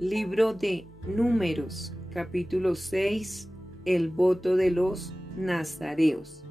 Libro de Números, capítulo 6, el voto de los nazareos.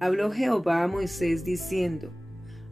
Habló Jehová a Moisés diciendo,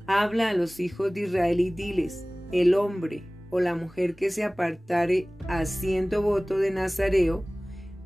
Habla a los hijos de Israel y diles, el hombre o la mujer que se apartare haciendo voto de nazareo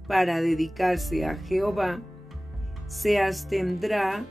para dedicarse a Jehová, se abstendrá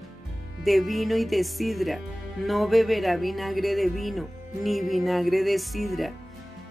de vino y de sidra, no beberá vinagre de vino, ni vinagre de sidra,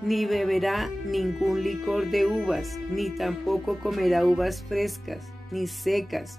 ni beberá ningún licor de uvas, ni tampoco comerá uvas frescas, ni secas.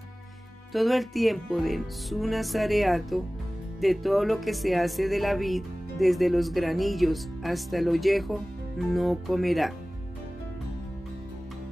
Todo el tiempo de su nazareato, de todo lo que se hace de la vid, desde los granillos hasta el ollejo, no comerá.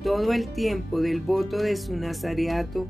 Todo el tiempo del voto de su nazareato,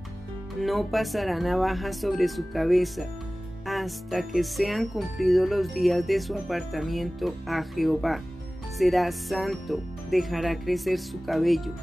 no pasará navaja sobre su cabeza, hasta que sean cumplidos los días de su apartamiento a Jehová será santo, dejará crecer su cabello.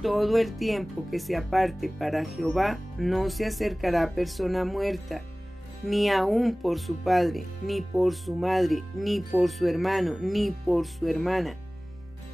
Todo el tiempo que se aparte para Jehová no se acercará persona muerta, ni aun por su padre, ni por su madre, ni por su hermano, ni por su hermana.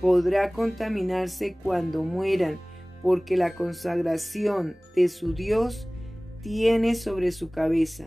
Podrá contaminarse cuando mueran, porque la consagración de su Dios tiene sobre su cabeza.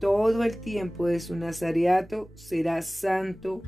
Todo el tiempo de su nazareato será santo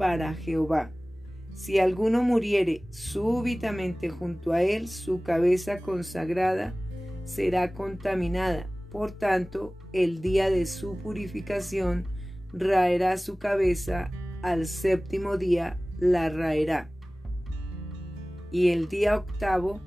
para Jehová. Si alguno muriere súbitamente junto a él, su cabeza consagrada será contaminada. Por tanto, el día de su purificación raerá su cabeza, al séptimo día la raerá. Y el día octavo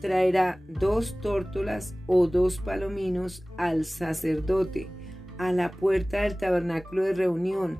traerá dos tórtolas o dos palominos al sacerdote a la puerta del tabernáculo de reunión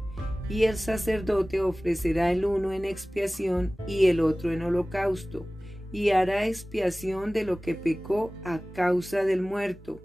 y el sacerdote ofrecerá el uno en expiación y el otro en holocausto, y hará expiación de lo que pecó a causa del muerto,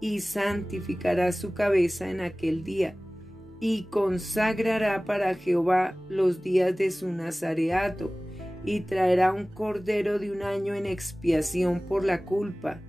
y santificará su cabeza en aquel día, y consagrará para Jehová los días de su nazareato, y traerá un cordero de un año en expiación por la culpa,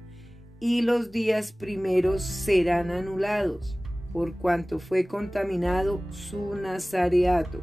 y los días primeros serán anulados por cuanto fue contaminado su nazareato.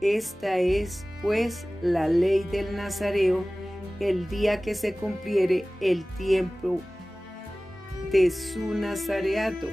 Esta es, pues, la ley del nazareo el día que se cumpliere el tiempo de su nazareato.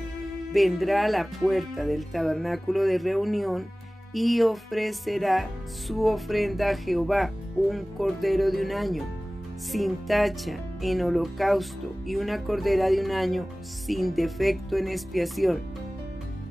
Vendrá a la puerta del tabernáculo de reunión y ofrecerá su ofrenda a Jehová, un cordero de un año, sin tacha, en holocausto, y una cordera de un año, sin defecto en expiación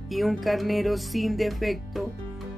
y un carnero sin defecto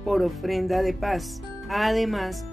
por ofrenda de paz. Además,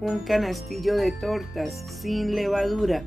un canastillo de tortas sin levadura,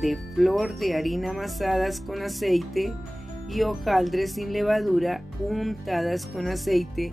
de flor de harina amasadas con aceite y hojaldres sin levadura untadas con aceite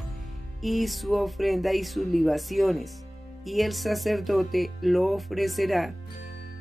y su ofrenda y sus libaciones. Y el sacerdote lo ofrecerá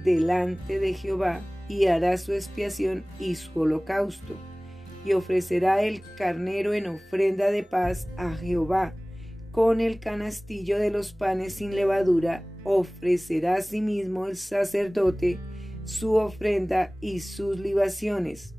delante de Jehová y hará su expiación y su holocausto y ofrecerá el carnero en ofrenda de paz a Jehová. Con el canastillo de los panes sin levadura ofrecerá asimismo el sacerdote su ofrenda y sus libaciones.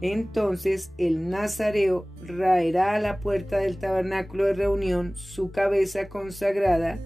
Entonces el nazareo raerá a la puerta del tabernáculo de reunión su cabeza consagrada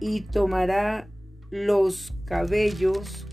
y tomará los cabellos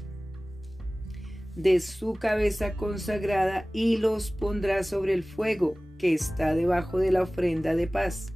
de su cabeza consagrada y los pondrá sobre el fuego que está debajo de la ofrenda de paz.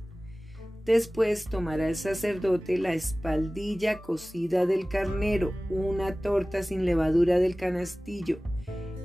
Después tomará el sacerdote la espaldilla cocida del carnero, una torta sin levadura del canastillo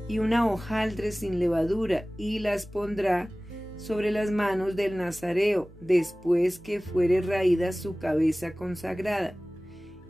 y una hojaldre sin levadura y las pondrá sobre las manos del nazareo después que fuere raída su cabeza consagrada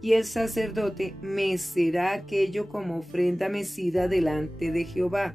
y el sacerdote mecerá aquello como ofrenda mecida delante de Jehová,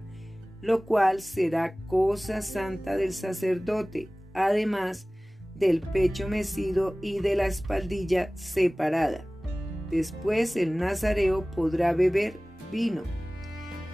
lo cual será cosa santa del sacerdote, además del pecho mecido y de la espaldilla separada. Después el nazareo podrá beber vino.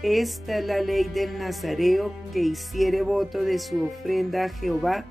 Esta es la ley del nazareo que hiciere voto de su ofrenda a Jehová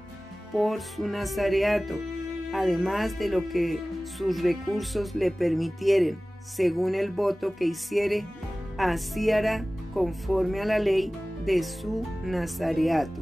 por su nazareato además de lo que sus recursos le permitieren, según el voto que hiciere, así hará conforme a la ley de su nazareato.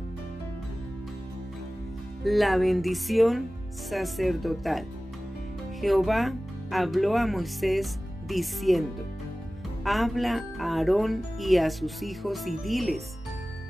La bendición sacerdotal. Jehová habló a Moisés diciendo, Habla a Aarón y a sus hijos y diles,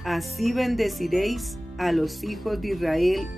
Así bendeciréis a los hijos de Israel,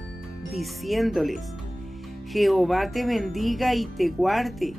diciéndoles, Jehová te bendiga y te guarde.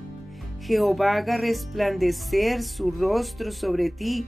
Jehová haga resplandecer su rostro sobre ti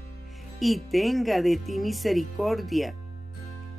y tenga de ti misericordia.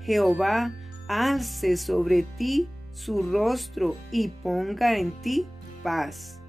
Jehová alce sobre ti su rostro y ponga en ti paz.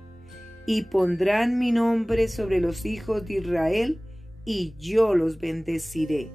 Y pondrán mi nombre sobre los hijos de Israel, y yo los bendeciré.